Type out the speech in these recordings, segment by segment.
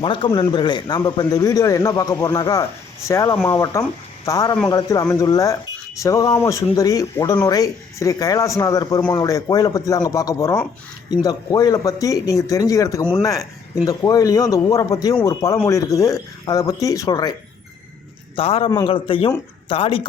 வணக்கம் நண்பர்களே நாம் இப்போ இந்த வீடியோவில் என்ன பார்க்க போகிறோம்னாக்கா சேலம் மாவட்டம் தாரமங்கலத்தில் அமைந்துள்ள சிவகாம சுந்தரி உடனுரை ஸ்ரீ கைலாசநாதர் பெருமானுடைய கோயிலை பற்றி தாங்க பார்க்க போகிறோம் இந்த கோயிலை பற்றி நீங்கள் தெரிஞ்சுக்கிறதுக்கு முன்னே இந்த கோயிலையும் அந்த ஊரை பற்றியும் ஒரு பழமொழி இருக்குது. அதை பற்றி சொல்கிறேன் தாரமங்கலத்தையும் தாடி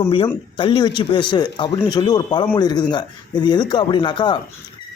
தள்ளி வச்சு பேசு அப்படின்னு சொல்லி ஒரு பழமொழி இருக்குதுங்க. இது எதுக்கு அப்படின்னாக்கா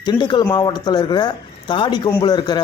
திண்டுக்கல் மாவட்டத்தில் இருக்கிற தாடி கொம்பில் இருக்கிற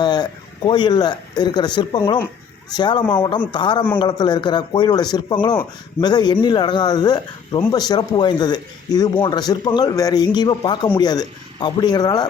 கோயிலில் இருக்கிற சிற்பங்களும் சேலம் மாவட்டம் தாரமங்கலத்தில் இருக்கிற கோயிலோட சிற்பங்களும் மிக எண்ணில் அடங்காதது ரொம்ப சிறப்பு வாய்ந்தது. இது போன்ற சிற்பங்கள் வேறு எங்கேயுமே பார்க்க முடியாது. அப்படிங்கிறதுனால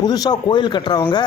புதுசாக கோயில் கட்டுறவங்க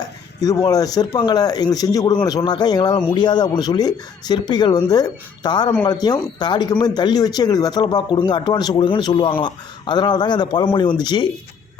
இது போல் சிற்பங்களை எங்களுக்கு செஞ்சு கொடுங்கன்னு சொன்னாக்கா எங்களால் முடியாது அப்படின்னு சொல்லி சிற்பிகள் வந்து தாரமங்கலத்தையும் தாடிக்குமே தள்ளி வச்சு எங்களுக்கு வெத்தலை பாக்கு கொடுங்க அட்வான்ஸ் கொடுங்கன்னு சொல்லுவாங்களாம். அதனால தாங்க இந்த பழமொழி வந்துச்சு.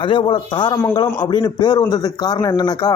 அதே போல் தாரமங்கலம் அப்படின்னு பேர் வந்ததுக்கு காரணம் என்னென்னாக்கா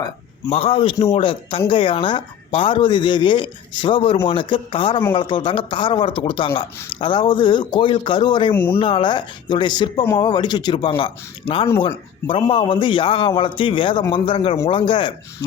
மகாவிஷ்ணுவோட தங்கையான பார்வதி தேவியை சிவபெருமானுக்கு தாரமங்கலத்தில் தாங்க தாரவாரத்தை கொடுத்தாங்க. அதாவது கோயில் கருவறை முன்னால் இதோடைய சிற்பமாக வடித்து வச்சுருப்பாங்க. நான்முகன் பிரம்மா வந்து யாகம் வளர்த்தி வேத மந்திரங்கள் முழங்க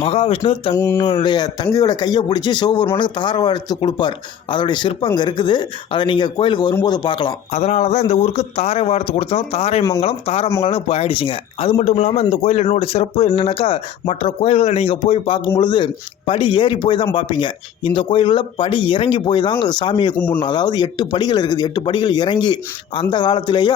மகாவிஷ்ணு தன்னுடைய தங்கையோட கையை பிடிச்சி சிவபெருமானுக்கு தாரவாரத்து கொடுப்பார். அதோடைய சிற்பம் அங்கே இருக்குது. அதை நீங்கள் கோயிலுக்கு வரும்போது பார்க்கலாம். அதனால தான் இந்த ஊருக்கு தாரை வாரத்து கொடுத்தோம். தாரைமங்கலம் தாரமங்கலம்னு இப்போ ஆயிடுச்சுங்க. அது மட்டும் இல்லாமல் இந்த கோயில் என்னோட சிறப்பு என்னென்னாக்கா மற்ற கோயில்களை நீங்கள் போய் பார்க்கும் பொழுது படி ஏறி போய் தான் பார்ப்பீங்க இந்த கோயிலில் படி இறங்கி போய் தான் சாமியை கும்பிடணும். அதாவது எட்டு படிகள் இருக்குது. எட்டு படிகள் இறங்கி அந்த காலத்திலேயே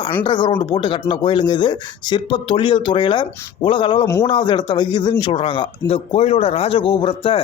அண்டர் கிரவுண்டு போட்டு கட்டின கோயிலுங்க இது. சிற்ப தொல்லியல் துறையில் உலக அளவில் மூணாவது இடத்த வகிக்குதுன்னு சொல்கிறாங்க இந்த கோயிலோட ராஜகோபுரத்தை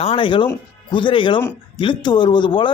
யானைகளும் குதிரைகளும் இழுத்து வருவது போல்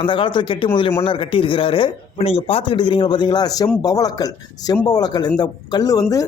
அந்த காலத்தில் கெட்டி முதலி மன்னர் கட்டியிருக்கிறாரு. இப்போ நீங்கள் பார்த்துக்கிட்டு இருக்கிறீங்களா பார்த்தீங்களா செம்பவளக்கல் செம்பவளக்கல். இந்த கல் வந்து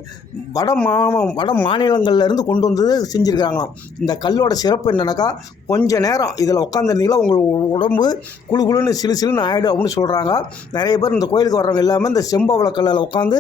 வட மாம வட மாநிலங்கள்லேருந்து கொண்டு வந்தது செஞ்சுருக்காங்களாம் இந்த கல்லோட சிறப்பு என்னென்னாக்கா கொஞ்சம் நேரம் இதில் உட்காந்துருந்தீங்களா உங்கள் உடம்பு குளு குளுன்னு சிலு சிலுன்னு ஆகிடும் அப்படின்னு சொல்கிறாங்க நிறைய பேர் இந்த கோயிலுக்கு வர்றவங்க எல்லாமே இந்த செம்பவளக்கல்லில் உட்காந்து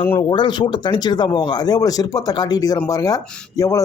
அவங்களோட உடல் சூட்டை தணிச்சிட்டு தான் போவாங்க. அதே போல் சிற்பத்தை காட்டிகிட்டு இருக்கிறேன் பாருங்கள் எவ்வளோ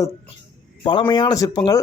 பழமையான சிற்பங்கள்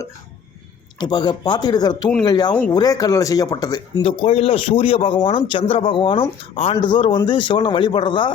இப்போ பார்த்துக்கிட்டு இருக்கிற தூண்கள் யாவும் ஒரே கடலில் செய்யப்பட்டது. இந்த கோயிலில் சூரிய பகவானும் சந்திர பகவானும் ஆண்டுதோறும் வந்து சிவனை வழிபடுறதா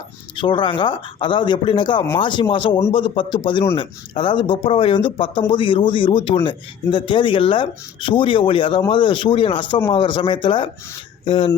சொல்கிறாங்க அதாவது எப்படின்னாக்கா மாசி மாதம் ஒன்பது பத்து பதினொன்று அதாவது பிப்ரவரி வந்து பத்தொம்பது இருபது இருபத்தி ஒன்று இந்த தேதிகளில் சூரிய ஒளி அதாவது சூரியன் அஸ்தமாகிற சமயத்தில்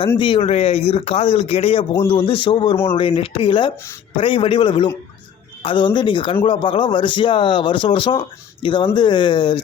நந்தியுடைய இரு காதுகளுக்கு இடையே புகுந்து வந்து சிவபெருமானுடைய நெற்றியில் பிறை வடிவில் விழும். அது வந்து நீங்கள் கண்கூடாக பார்க்கலாம். வரிசையாக வருஷ வருஷம் இதை வந்து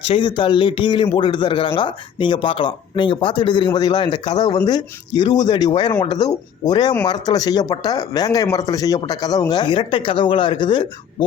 செய்தித்தாள்லேயும் டிவிலையும் போட்டுக்கிட்டு தான் இருக்கிறாங்க. நீங்கள் பார்க்கலாம். நீங்கள் பார்த்துக்கிட்டு இருக்கிறீங்க பார்த்தீங்களா இந்த கதவு வந்து இருபது அடி உயரம் கொண்டது. ஒரே மரத்தில் செய்யப்பட்ட வேங்காய் மரத்தில் செய்யப்பட்ட கதவுங்க. இரட்டை கதவுகளாக இருக்குது.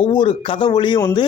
ஒவ்வொரு கதவுலையும் வந்து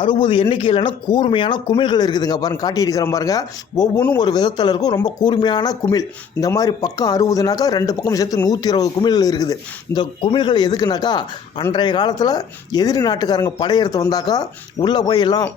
அறுபது எண்ணிக்கையிலான கூர்மையான குமிழ்கள் இருக்குதுங்க. பாருங்க காட்டியிருக்கிறேன் பாருங்கள் ஒவ்வொன்றும் ஒரு விதத்தில் இருக்கும். ரொம்ப கூர்மையான குமிழ். இந்த மாதிரி பக்கம் அறுபதுனாக்கா ரெண்டு பக்கம் சேர்த்து நூற்றி இருபது குமிழ்கள் இருக்குது. இந்த குமிழ்கள் எதுக்குனாக்கா அன்றைய காலத்தில் எதிரி நாட்டுக்காரங்க படையெடுத்து வந்தாக்கா உள்ளே போய் எல்லாம்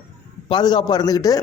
பாதுகாப்பாக இருந்துக்கிட்டு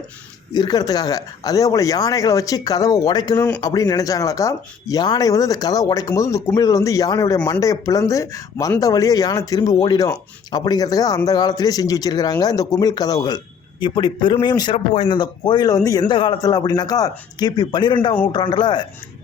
இருக்கிறதுக்காக. அதே போல் யானைகளை வச்சு கதவை உடைக்கணும் அப்படின்னு நினச்சாங்களாக்கா யானை வந்து இந்த கதவை உடைக்கும் போது இந்த குமிழ்கள் வந்து யானையுடைய மண்டையை பிளந்து வந்த வழியே யானை திரும்பி ஓடிடும் அப்படிங்கிறதுக்காக அந்த காலத்திலே செஞ்சு வச்சுருக்கிறாங்க இந்த குமிழ் கதவுகள். இப்படி பெருமையும் சிறப்பு வாய்ந்த அந்த கோயிலை வந்து எந்த காலத்தில் அப்படின்னாக்கா கிபி பன்னிரெண்டாம் நூற்றாண்டில்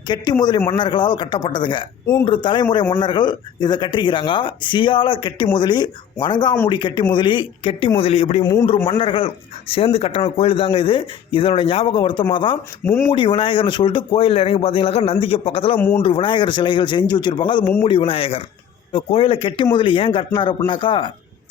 கெட்டி முதலி மன்னர்களால் கட்டப்பட்டதுங்க. மூன்று தலைமுறை மன்னர்கள் இதை கட்டிக்கிறாங்க சியால கெட்டி முதலி வணங்காமுடி கெட்டி முதலி கெட்டி முதலி இப்படி மூன்று மன்னர்கள் சேர்ந்து கட்டின கோயில் தாங்க இது. இதனுடைய ஞாபகம் வருத்தமாக தான் மும்முடி விநாயகர்னு சொல்லிட்டு கோயிலில் இறங்கி பார்த்தீங்கன்னாக்கா நந்திக்கு பக்கத்தில் மூன்று விநாயகர் சிலைகள் செஞ்சு வச்சுருப்பாங்க. அது மும்முடி விநாயகர். இந்த கோயிலை கெட்டி முதலி ஏன் கட்டினார் அப்படின்னாக்கா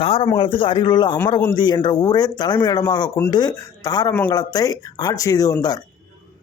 தாரமங்கலத்துக்கு அருகில் உள்ள அமரகுந்தி என்ற ஊரே தலைமையிடமாக கொண்டு தாரமங்கலத்தை ஆட்சி செய்து வந்தார்.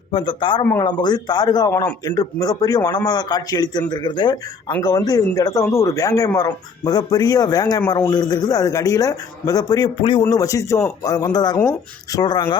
இப்போ இந்த தாரமங்கலம் பகுதி தாருகா வனம் என்று மிகப்பெரிய வனமாக காட்சி அளித்திருந்திருக்கிறது. அங்கே வந்து இந்த இடத்த வந்து ஒரு வேங்காய் மரம் மிகப்பெரிய வேங்காய் மரம் ஒன்று இருந்திருக்குது. அதுக்கு அடியில் மிகப்பெரிய புலி ஒன்று வசித்து வந்ததாகவும் சொல்கிறாங்க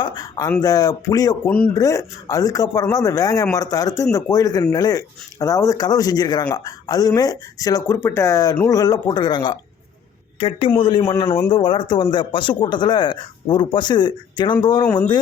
அந்த புலியை கொன்று அதுக்கப்புறம் தான் அந்த வேங்காய் மரத்தை அறுத்து இந்த கோயிலுக்கு நிலை அதாவது கதவு செஞ்சுருக்கிறாங்க. அதுவுமே சில குறிப்பிட்ட நூல்களில் போட்டிருக்கிறாங்க. கெட்டி முதலி மன்னன் வந்து வளர்த்து வந்த பசு கூட்டத்தில் ஒரு பசு தினந்தோறும் வந்து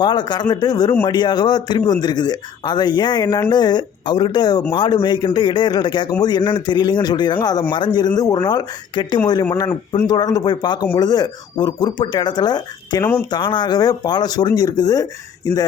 பாலை கறந்துட்டு வெறும் மடியாகவே திரும்பி வந்திருக்குது. அதை ஏன் என்னன்னு அவர்கிட்ட மாடு மேய்க்கின்ற இடையர்கள்ட்ட கேட்கும்போது என்னென்னு தெரியலைங்கன்னு சொல்லிடுறாங்க. அதை மறைஞ்சிருந்து ஒரு நாள் கெட்டி முதலி மன்னன் பின்தொடர்ந்து போய் பார்க்கும் பொழுது ஒரு குறிப்பிட்ட இடத்துல தினமும் தானாகவே பாலை சொரிஞ்சு இருக்குது இந்த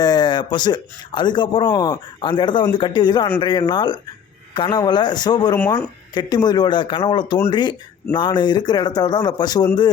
பசு. அதுக்கப்புறம் அந்த இடத்த வந்து கட்டி வச்சுட்டு அன்றைய நாள் கனவுல சிவபெருமான் கெட்டி முதலியோட கனவுல தோன்றி நான் இருக்கிற இடத்துல தான் அந்த பசு வந்து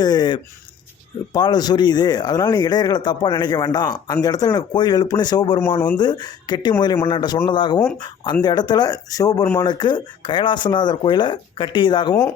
பால் சொரியுது. அதனால் நீ இடையர்களை தப்பாக நினைக்க வேண்டாம். அந்த இடத்துல எனக்கு கோயில் எழுப்புன்னு சிவபெருமான் வந்து கெட்டி முதலி மன்னன்ட்ட சொன்னதாகவும் அந்த இடத்துல சிவபெருமானுக்கு கைலாசநாதர் கோயிலை கட்டியதாகவும்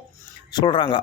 சொல்கிறாங்க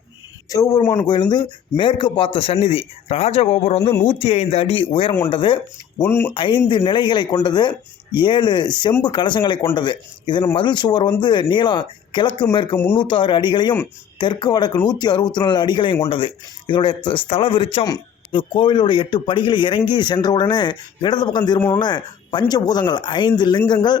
சிவபெருமான் கோயில் வந்து மேற்கு பார்த்த சந்நிதி. ராஜகோபுரம் வந்து நூற்றி ஐந்து அடி உயரம் கொண்டது. ஒன் ஐந்து நிலைகளை கொண்டது. ஏழு செம்பு கலசங்களை கொண்டது. இதன் மதில் சுவர் வந்து நீளம் கிழக்கு மேற்கு முந்நூற்றாறு அடிகளையும் தெற்கு வடக்கு நூற்றி அறுபத்தி நாலு அடிகளையும் கொண்டது. இதனுடைய த- ஸ்தல விருச்சம் இது கோவிலோட எட்டு படிகளை இறங்கி சென்றவுடனே இடது பக்கம் திரும்பணுன்னே பஞ்சபூதங்கள் ஐந்து லிங்கங்கள்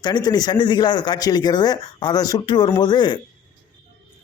தனித்தனி சந்நிதிகளாக காட்சியளிக்கிறது. அதை சுற்றி வரும்போது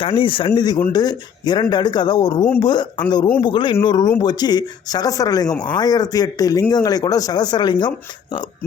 தனி சந்நிதி கொண்டு இரண்டு அடுக்கு அதாவது ஒரு ரூம்பு அந்த ரூம்புக்குள்ளே இன்னொரு ரூம்பு வச்சு சகசரலிங்கம். ஆயிரத்தி எட்டு லிங்கங்களை கூட சகசரலிங்கம்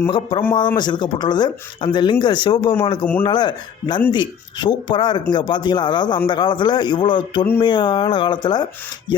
மிக பிரமாதமாக செதுக்கப்பட்டுள்ளது. அந்த லிங்க சிவபெருமானுக்கு முன்னால் நந்தி சூப்பராக இருக்குங்க பார்த்தீங்களா அதாவது அந்த காலத்தில் இவ்வளோ தொன்மையான காலத்தில்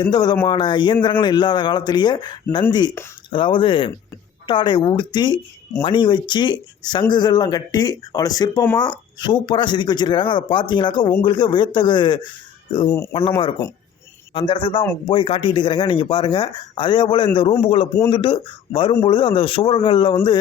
எந்த விதமான இயந்திரங்களும் இல்லாத காலத்திலேயே நந்தி அதாவது பட்டாடை உடுத்தி மணி வச்சு சங்குகள்லாம் கட்டி அவ்வளோ சிற்பமாக சூப்பராக செதுக்கி வச்சுருக்காங்க அதை பார்த்தீங்கன்னாக்கா உங்களுக்கு வேத்தகு வண்ணமாக இருக்கும். அந்த இடத்துக்கு தான் போய் காட்டிகிட்டு இருக்கிறேங்க. நீங்கள் பாருங்கள் அதே போல் இந்த ரூம்புக்குள்ளே பூந்துட்டு வரும்பொழுது அந்த சுவரங்களில் வந்து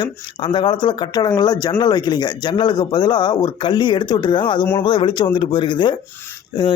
அந்த காலத்தில் கட்டடங்களில் ஜன்னல் வைக்கலிங்க. ஜன்னலுக்கு பதிலாக ஒரு கள்ளி எடுத்து விட்டுருக்காங்க. அது மூலமாக தான் வெளிச்சம் வந்துட்டு போயிருக்குது.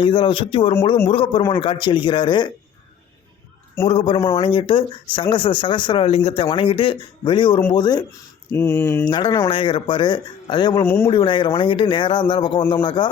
இதில் சுற்றி வரும்பொழுது முருகப்பெருமான் காட்சி அளிக்கிறாரு. முருகப்பெருமான் வணங்கிட்டு சங்கச சகசர லிங்கத்தை வணங்கிட்டு வெளியே வரும்போது நடன விநாயகர் இருப்பார். அதே போல் மும்முடி விநாயகரை வணங்கிட்டு நேராக அந்த பக்கம் வந்தோம்னாக்கா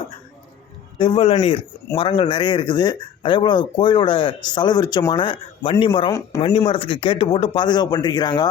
செவ்வளநீர் மரங்கள் நிறைய இருக்குது. அதே போல் கோயிலோட ஸ்தல விருட்சமான வன்னி மரம் வன்னி மரத்துக்கு கேட்டு போட்டு பாதுகாப்பு பண்ணிருக்கிறாங்க.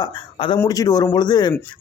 அதை முடிச்சுட்டு வரும்பொழுது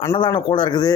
அன்னதான கூடம் இருக்குது.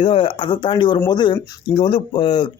ஏதோ அதை தாண்டி வரும்போது இங்கே வந்து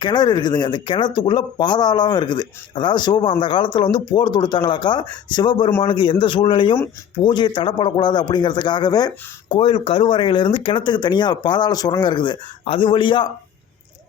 கிணறு இருக்குதுங்க. அந்த கிணத்துக்குள்ளே பாதாளம் இருக்குது. அதாவது சிவபெருமான் அந்த காலத்தில் வந்து போர் தொடுத்தாங்களாக்கா சிவபெருமானுக்கு எந்த சூழ்நிலையும் பூஜை தடப்படக்கூடாது அப்படிங்கிறதுக்காகவே கோயில் கருவறையிலேருந்து கிணத்துக்கு தனியாக பாதாள சுரங்கம் இருக்குது. அது வழியாக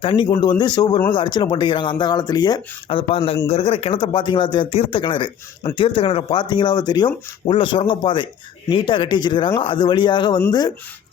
தண்ணி கொண்டு வந்து சிவபெருமானுக்கு அர்ச்சனை பண்ணிக்கிறாங்க. அந்த காலத்திலேயே அது பா அந்த இங்கே இருக்கிற கிணத்தை பார்த்தீங்களா தெரியும் தீர்த்த கிணறு. அந்த தீர்த்த கிணறை பார்த்தீங்களாவே தெரியும். உள்ள சுரங்கப்பாதை நீட்டாக கட்டி வச்சிருக்கிறாங்க. அது வழியாக வந்து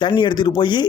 தண்ணி எடுத்துகிட்டு போய்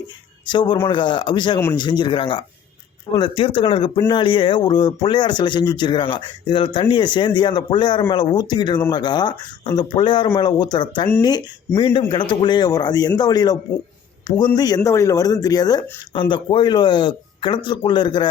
சிவபெருமானுக்கு அபிஷேகம் பண்ணி செஞ்சுருக்கிறாங்க. இந்த தீர்த்த கிணறுக்கு பின்னாலேயே ஒரு பிள்ளையார் சிலை செஞ்சு வச்சுருக்கிறாங்க. இதில் தண்ணியை சேர்ந்து அந்த பிள்ளையார் மேலே ஊற்றிக்கிட்டு இருந்தோம்னாக்கா அந்த பிள்ளையார் மேலே ஊற்றுற தண்ணி மீண்டும் கிணத்துக்குள்ளேயே வரும். அது எந்த வழியில் பு புகுந்து எந்த வழியில் வருதுன்னு தெரியாது. அந்த கோயில் கிணத்துக்குள்ளே இருக்கிற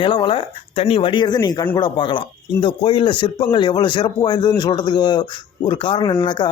நிலவில் தண்ணி வடிகிறது நீங்கள் கண்கூட பார்க்கலாம். இந்த கோயிலில் சிற்பங்கள் எவ்வளோ சிறப்பு வாய்ந்ததுன்னு சொல்கிறதுக்கு ஒரு காரணம் என்னன்னாக்கா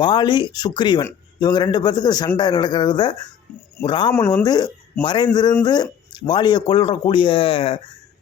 வாலி சுக்ரீவன். இவங்க ரெண்டு பேர்த்துக்கு சண்டை நடக்கிறத ராமன் வந்து மறைந்திருந்து வாலியை கொல்லக்கூடிய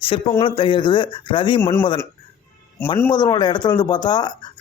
சிற்பங்களும் தனி இருக்குது. ரதி மன்மதன். மன்மதனோட இடத்துல இருந்து பார்த்தா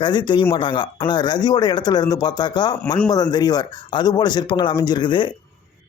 ரதி தெரிய மாட்டாங்க. ஆனால் ரதியோட இடத்துல இருந்து பார்த்தாக்கா மன்மதன் தெரிவார். அதுபோல் சிற்பங்கள் அமைஞ்சிருக்குது.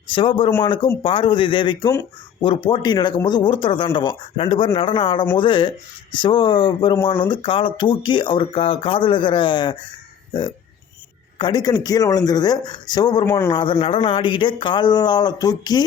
சிவபெருமானுக்கும் பார்வதி தேவிக்கும் ஒரு போட்டி நடக்கும்போது ஊர்த்தர தாண்டவம். ரெண்டு பேரும் நடனம் ஆடும்போது சிவபெருமான் வந்து காலை தூக்கி அவர் கா காதில் இருக்கிற கடுக்கன் கீழே விழுந்துருது. சிவபெருமான் அதை நடனம் ஆடிக்கிட்டே காலால் தூக்கி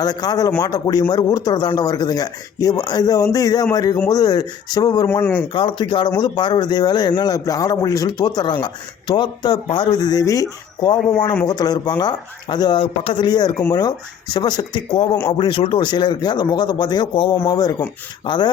அதை காதில் மாட்டக்கூடிய மாதிரி ஊர்த்தர தாண்டவம் இருக்குதுங்க. இது இதை வந்து இதே மாதிரி இருக்கும்போது சிவபெருமான் காலை தூக்கி ஆடும்போது பார்வதி தேவியால் என்னால் இப்படி ஆட முடியலன்னு சொல்லி தோத்துறாங்க. தோத்த பார்வதி தேவி கோபமான முகத்தில் இருப்பாங்க. அது பக்கத்துலேயே இருக்கும்போது சிவசக்தி கோபம் அப்படின்னு சொல்லிட்டு ஒரு சிலை இருக்குங்க. அந்த முகத்தை பார்த்தீங்கன்னா கோபமாகவே இருக்கும். அதை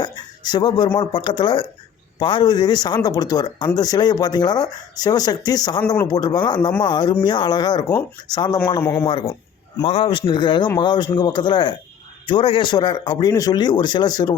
சிவபெருமான் பக்கத்தில் பார்வதி தேவி சாந்தப்படுத்துவார். அந்த சிலையை பார்த்தீங்களா சிவசக்தி சாந்தம்னு போட்டிருப்பாங்க. அந்த அம்மா அருமையாக அழகாக இருக்கும். சாந்தமான முகமாக இருக்கும். மகாவிஷ்ணு இருக்கிறாங்க மகாவிஷ்ணுக்கு பக்கத்தில் ஜூரகேஸ்வரர் அப்படின்னு சொல்லி ஒரு சில சிறு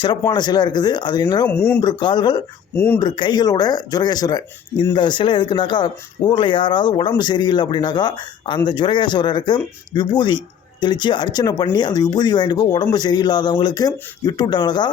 சிறப்பான சிலை இருக்குது. அது என்னன்னா மூன்று கால்கள் மூன்று கைகளோட ஜுரகேஸ்வரர். இந்த சிலை எதுக்குனாக்கா ஊரில் யாராவது உடம்பு சரியில்லை அப்படின்னாக்கா அந்த ஜுரகேஸ்வரருக்கு விபூதி தெளித்து அர்ச்சனை பண்ணி அந்த விபூதி வாங்கிட்டு போய் உடம்பு சரியில்லாதவங்களுக்கு இட்டு விட்டாங்கனாக்கா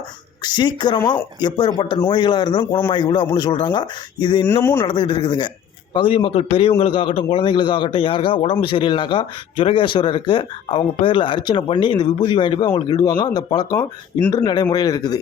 சீக்கிரமாக எப்பேற்பட்ட நோய்களாக இருந்தாலும் குணமாகிவிடும் அப்படின்னு சொல்கிறாங்க இது இன்னமும் நடந்துக்கிட்டு இருக்குதுங்க. பகுதி மக்கள் பெரியவங்களுக்காகட்டும் குழந்தைங்களுக்காகட்டும் யாருக்கா உடம்பு சரியில்லைனாக்கா ஜுரகேஸ்வரருக்கு அவங்க பேரில் அர்ச்சனை பண்ணி இந்த விபூதி வாங்கிட்டு போய் அவங்களுக்கு இடுவாங்க. அந்த பழக்கம் இன்று நடைமுறையில் இருக்குது.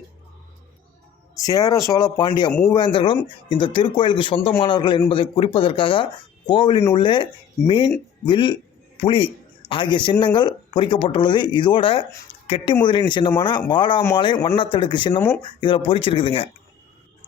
சேர சோழ பாண்டிய மூவேந்தர்களும் இந்த திருக்கோயிலுக்கு சொந்தமானவர்கள் என்பதை குறிப்பதற்காக கோவிலின் உள்ளே மீன் வில் புலி ஆகிய சின்னங்கள் பொறிக்கப்பட்டுள்ளது. இதோட கெட்டி முதலின் சின்னமான வாடாமாலை வண்ணத்தடுக்கு சின்னமும் இதில் பொறிச்சிருக்குதுங்க.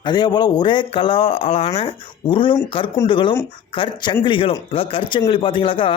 அதே போல் ஒரே கலாலான உருளும் கற்குண்டுகளும் கற்சங்கிலிகளும் அதாவது கற்சங்கிலி பார்த்தீங்களாக்கா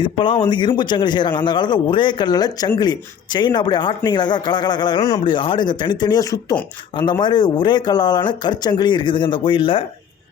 இப்போலாம் வந்து இரும்பு சங்கிலி செய்கிறாங்க. அந்த காலத்தில் ஒரே கல்லில் சங்கிலி செயின் அப்படி ஆட்டினீங்களாக்கா கல கல கலகலன்னு அப்படி ஆடுங்க தனித்தனியாக சுத்தம். அந்த மாதிரி ஒரே கல்லாலான கற்சங்கிலி இருக்குதுங்க அந்த கோயிலில்.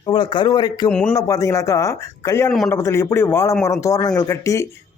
இவ்வளோ கருவறைக்கு முன்னே பார்த்தீங்கன்னாக்கா கல்யாண மண்டபத்தில் எப்படி வாழை மரம் தோரணங்கள் கட்டி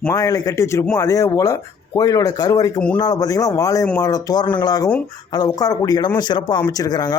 மா இலை கட்டி வச்சுருப்போமோ அதே போல் கோயிலோட கருவறைக்கு முன்னால் பார்த்தீங்கன்னா வாழை மர தோரணங்களாகவும் அதை உட்காரக்கூடிய இடமும் சிறப்பாக அமைச்சிருக்கிறாங்க.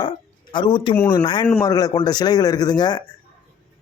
அறுபத்தி மூணு நாயன்மார்களை கொண்ட சிலைகள் இருக்குதுங்க.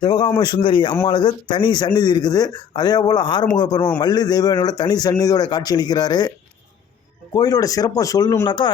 சிவகாம சுந்தரி அம்மாளுக்கு தனி சந்நிதி இருக்குது. அதே போல் ஆறுமுக பெருமான் வள்ளி தெய்வனோட தனி சந்நிதியோட காட்சியளிக்கிறாரு கோயிலோட சிறப்பை சொல்லணும்னாக்கா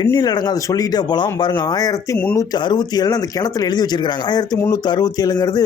எண்ணில் அடங்காது சொல்லிக்கிட்டே போகலாம். பாருங்கள் ஆயிரத்தி முந்நூற்றி அறுபத்தி ஏழுன்னு அந்த கிணத்துல எழுதி வச்சுருக்காங்க ஆயிரத்தி முந்நூற்றி அறுபத்தி ஏழுங்கிறது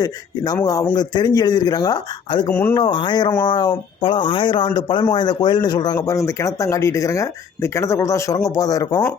நமக்கு அவங்க தெரிஞ்சு எழுதியிருக்கிறாங்க. அதுக்கு முன்னே ஆயிரம் பழம் பல ஆயிரம் ஆண்டு பழமை வாய்ந்த கோயில்னு சொல்கிறாங்க பாருங்கள் இந்த கிணத்தான் காட்டிகிட்டு இருக்கிறாங்க. இந்த கிணத்துக்குள்ள தான் சுரங்கப்பாதை இருக்கும்.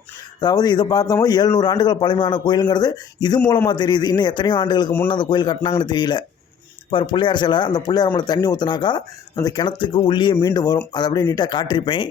அதாவது இதை பார்த்தோம்னா எழுநூறு ஆண்டுகள் பழமையான கோயிலுங்கிறது இது மூலமாக தெரியுது. இன்னும் எத்தனையோ ஆண்டுகளுக்கு முன்னே அந்த கோயில் கட்டினாங்கன்னு தெரியல. இப்போ பிள்ளையார் சிலை அந்த பிள்ளையார் மேலே தண்ணி ஊற்றினாக்கா அந்த கிணத்துக்கு உள்ளேயே மீண்டு வரும். அதை அப்படியே நீட்டாக காட்டியிருப்பேன்.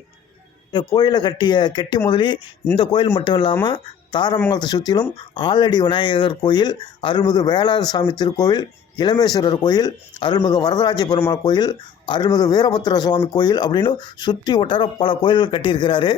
இந்த கோயிலை கட்டிய கெட்டி முதலி இந்த கோயில் மட்டும் இல்லாமல் தாரமங்கலத்தை சுற்றிலும் ஆலடி விநாயகர் கோயில் அருள்மிகு வேளாண் சாமி திருக்கோவில் இளமேஸ்வரர் கோயில் அருள்மிகு வரதராஜ பெருமாள் கோயில் அருள்மிகு வீரபத்திர சுவாமி கோயில் அப்படின்னு சுற்றி வட்டார பல கோயில்கள் கட்டியிருக்கிறாரு.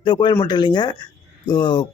இந்த கோயில் மட்டும் இல்லைங்க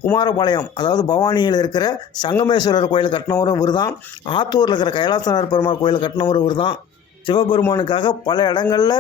குமாரபாளையம் அதாவது பவானியில் இருக்கிற சங்கமேஸ்வரர் கோயில் கட்டினவரும் இவர் தான் ஆத்தூரில் இருக்கிற கைலாசநாதர் பெருமாள் கோயில் கட்டினவரும் இவர் தான் சிவபெருமானுக்காக பல இடங்களில்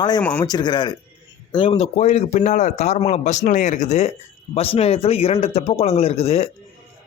ஆலயம் அமைச்சிருக்கிறாரு. அதே இந்த கோயிலுக்கு பின்னால் தாரமங்கலம் பஸ் நிலையம் இருக்குது. பஸ் நிலையத்தில் இரண்டு தெப்பக்குளங்கள் இருக்குது.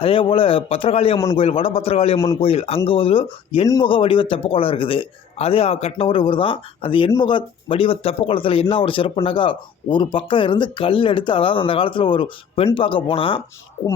அதே போல் பத்திரகாளி அம்மன் கோயில் வட பத்திரகாளி அம்மன் கோயில் அங்கே ஒரு எண்முக வடிவ தெப்பக்குளம் இருக்குது. அது கட்டினவர் இவர் தான். அந்த எண்முக வடிவ தெப்பக்குளத்தில் என்ன ஒரு சிறப்புனாக்கா ஒரு பக்கம் இருந்து கல் எடுத்து அதாவது அந்த காலத்தில் ஒரு பெண் பார்க்க போனால்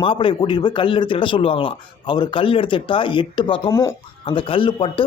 மாப்பிள்ளையை கூட்டிகிட்டு போய் கல் எடுத்து இட சொல்லுவாங்களாம். அவர் கல் எடுத்துட்டா எட்டு பக்கமும் அந்த கல் பட்டு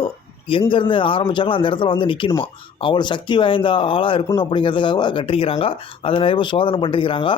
எங்கேருந்து ஆரம்பித்தாங்களோ அந்த இடத்துல வந்து நிற்கணுமா அவ்வளோ சக்தி வாய்ந்த ஆளாக இருக்கணும் அப்படிங்கிறதுக்காக கட்டிருக்கிறாங்க. அதை நிறைய பேர் சோதனை பண்ணிருக்கிறாங்க.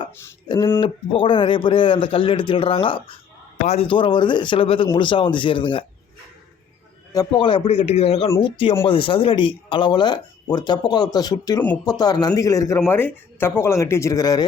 இப்போ கூட நிறைய பேர் அந்த கல் எடுத்து இடுறாங்க பாதி தூரம் வருது. சில பேர்த்துக்கு முழுசாக வந்து சேருதுங்க. தெப்பக்குளம் எப்படி கட்டிக்கிறாங்க நூற்றி ஐம்பது சதுரடி அளவில் ஒரு தெப்பக்குளத்தை சுற்றிலும் முப்பத்தாறு நந்திகள் இருக்கிற மாதிரி தெப்பக்குளம் கட்டி வச்சிருக்கிறாரு.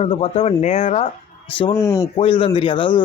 இருந்து பார்த்தா நேராக சிவன் கோயில் தான் தெரியும். அதாவது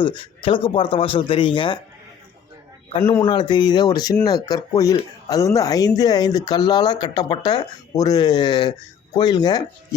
கிழக்கு பார்த்த வாசல் தெரியுங்க. கண்ணு முன்னால் தெரியுத ஒரு சின்ன கற்கோயில். அது வந்து ஐந்து ஐந்து கல்லால் கட்டப்பட்ட ஒரு கோயிலுங்க.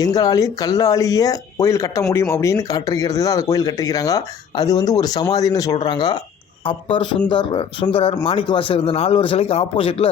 எங்களாலேயும் கல்லாலேயே கோயில் கட்ட முடியும் அப்படின்னு காட்டிருக்கிறது தான் அந்த கோயில் கட்டிருக்கிறாங்க. அது வந்து ஒரு சமாதின்னு சொல்கிறாங்க அப்பர் சுந்தர் சுந்தரர் மாணிக்கவாசர் இந்த நால்வர் சிலைக்கு ஆப்போசிட்டில்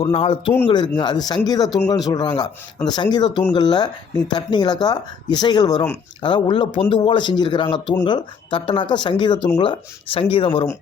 ஒரு நாலு தூண்கள் இருக்குங்க. அது சங்கீத தூண்கள்னு சொல்கிறாங்க அந்த சங்கீத தூண்களில் நீங்கள் தட்டினீங்களாக்கா இசைகள் வரும். அதாவது உள்ளே பொந்து போல் செஞ்சுருக்கிறாங்க தூண்கள். தட்டினாக்கா சங்கீத தூண்களை சங்கீதம் வரும்.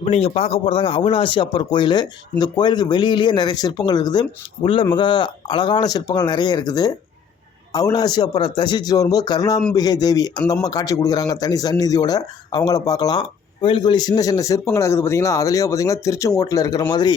இப்போ நீங்கள் பார்க்க போகிறதாங்க அவினாசி அப்பர் கோயில். இந்த கோயிலுக்கு வெளியிலேயே நிறைய சிற்பங்கள் இருக்குது. உள்ளே மிக அழகான சிற்பங்கள் நிறைய இருக்குது. அவினாசி அப்பரை தசிச்சுட்டு வரும்போது கருணாம்பிகை தேவி அந்த அம்மா காட்சி கொடுக்குறாங்க. தனி சந்நிதியோட அவங்கள பார்க்கலாம். கோயிலுக்கு வெளியே சின்ன சின்ன சிற்பங்கள் இருக்குது பார்த்தீங்களா? அதுலேயே பார்த்தீங்கன்னா திருச்செங்கோட்டில் இருக்கிற மாதிரி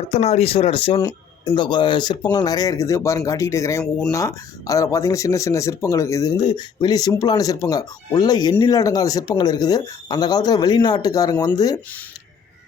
அர்த்தநாரீஸ்வரர் சிவன் இந்த சிற்பங்கள் நிறைய இருக்குது. பாருங்க காட்டிக்கிட்டு இருக்கிறேன். ஒவ்வொன்றா அதில் பார்த்திங்கன்னா சின்ன சின்ன சிற்பங்கள் இருக்குது. இது வந்து வெளியே சிம்பிளான சிற்பங்கள். உள்ள எண்ணில் அடங்காத சிற்பங்கள் இருக்குது. அந்த காலத்தில் வெளிநாட்டுக்காரங்க வந்து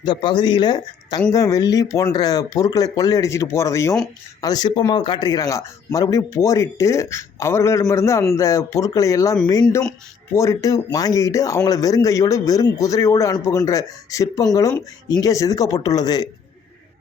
இந்த பகுதியில் தங்கம் வெள்ளி போன்ற பொருட்களை கொள்ளையடிச்சிட்டு போகிறதையும் அதை சிற்பமாக காட்டிருக்கிறாங்க மறுபடியும் போரிட்டு அவர்களிடமிருந்து அந்த பொருட்களை எல்லாம் மீண்டும் போரிட்டு வாங்கிக்கிட்டு அவங்கள வெறுங்கையோடு வெறும் குதிரையோடு அனுப்புகின்ற சிற்பங்களும் இங்கே செதுக்கப்பட்டுள்ளது.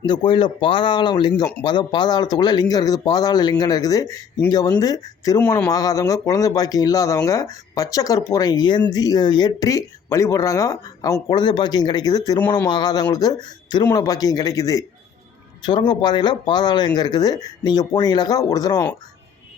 இந்த கோயிலில் பாதாளம் லிங்கம். பத பாதாளத்துக்குள்ளே லிங்கம் இருக்குது. பாதாள லிங்கம் இருக்குது. இங்கே வந்து திருமணம் ஆகாதவங்க குழந்தை பாக்கியம் இல்லாதவங்க பச்சை கற்பூரம் ஏந்தி ஏற்றி வழிபடுறாங்க. அவங்க குழந்தை பாக்கியம் கிடைக்குது. திருமணம் ஆகாதவங்களுக்கு திருமண பாக்கியம் கிடைக்குது. சுரங்கப்பாதையில் பாதாளம் எங்கே இருக்குது. நீங்கள் போனீங்களாக்கா ஒரு தரம்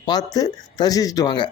பார்த்து தரிசிச்சுட்டு வாங்க.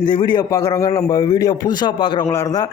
இந்த வீடியோ பார்க்குறவங்க நம்ம வீடியோ புதுசாக பார்க்குறவங்களா இருந்தால்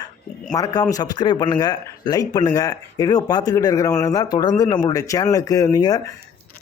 மறக்காமல் சப்ஸ்கிரைப் பண்ணுங்கள் லைக் பண்ணுங்கள் எதுவும் பார்த்துக்கிட்டு இருக்கிறவங்களா இருந்தால் தொடர்ந்து நம்மளுடைய சேனலுக்கு நீங்கள்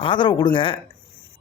ஆதரவு கொடுங்க.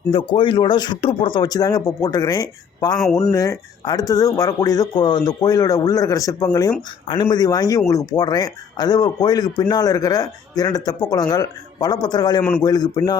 இந்த கோயிலோட சுற்றுப்புறத்தை வச்சு தாங்க இப்போ போட்டிருக்கிறேன். பாகம் ஒன்று அடுத்தது வரக்கூடியது கோ இந்த கோயிலோட உள்ளே இருக்கிற சிற்பங்களையும் அனுமதி வாங்கி உங்களுக்கு போடுறேன். அதே ஒரு கோயிலுக்கு பின்னால் இருக்கிற இரண்டு தெப்பக்குளங்கள் வடபத்திரகாளியம்மன் கோயிலுக்கு பின்னா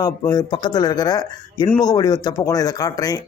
பக்கத்தில் இருக்கிற எண்முக வடிவ தெப்பக்குளம் இதை காட்டுறேன்.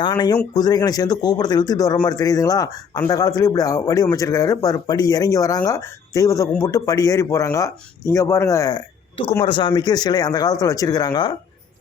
யானையும் குதிரைகளும் சேர்ந்து கோபுரத்தை இழுத்துட்டு வர்ற மாதிரி தெரியுதுங்களா? அந்த காலத்துலேயும் இப்படி வடிவமைச்சிருக்காரு. பாரு படி இறங்கி வராங்க. தெய்வத்தை கும்பிட்டு படி ஏறி போகிறாங்க இங்கே பாருங்கள் முத்துக்குமாரசாமிக்கு சிலை அந்த காலத்தில் வச்சுருக்கிறாங்க.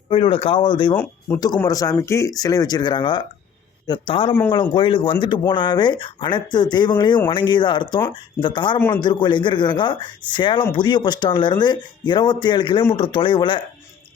கோயிலோட காவல் தெய்வம் முத்துக்குமாரசாமிக்கு சிலை வச்சுருக்கிறாங்க. இந்த தாரமங்கலம் கோயிலுக்கு வந்துட்டு போனாவே அனைத்து தெய்வங்களையும் வணங்கியதாக அர்த்தம். இந்த தாரமங்கலம் திருக்கோயில் எங்கே இருக்குதுனாக்கா சேலம் புதிய பஸ் ஸ்டாண்ட்லேருந்து இருபத்தி ஏழு கிலோமீட்டர் தொலைவில்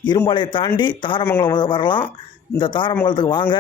இரும்பாலையை தாண்டி தாரமங்கலம் வரலாம். இந்த தாரமங்கலத்துக்கு வாங்க.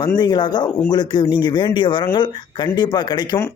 வந்தீங்களாக்கா உங்களுக்கு நீங்கள் வேண்டிய வரங்கள் கண்டிப்பாக கிடைக்கும்.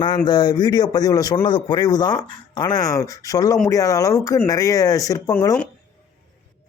நான் இந்த வீடியோ பதிவில் சொன்னது குறைவு தான் ஆனால் சொல்ல முடியாத அளவுக்கு நிறைய சிற்பங்களும்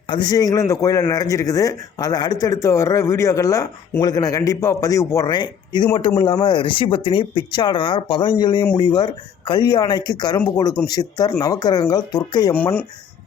அதிசயங்களும் இந்த கோயிலில் நிறைஞ்சிருக்குது. அதை அடுத்தடுத்து வர்ற வீடியோக்களில் உங்களுக்கு நான் கண்டிப்பாக பதிவு போடுறேன். இது மட்டும் இல்லாமல் ரிஷிபத்தினி பிச்சாடனார் பதஞ்சலி முனிவர் கல்யாணைக்கு கரும்பு கொடுக்கும் சித்தர் நவக்கிரகங்கள் துர்க்கை அம்மன்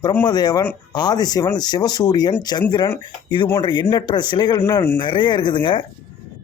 பிரம்மதேவன் ஆதிசிவன் சிவசூரியன் சந்திரன் இது போன்ற எண்ணற்ற சிலைகள் இன்னும் நிறைய இருக்குதுங்க.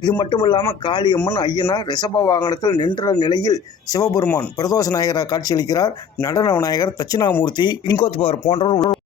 இது மட்டும் இல்லாமல் காளியம்மன் ஐயனார் ரிஷப வாகனத்தில் நின்ற நிலையில் சிவபெருமான் பிரதோஷ நாயகராக காட்சியளிக்கிறார். நடன விநாயகர் தட்சிணாமூர்த்தி இங்கோத்பவர் போன்றவர்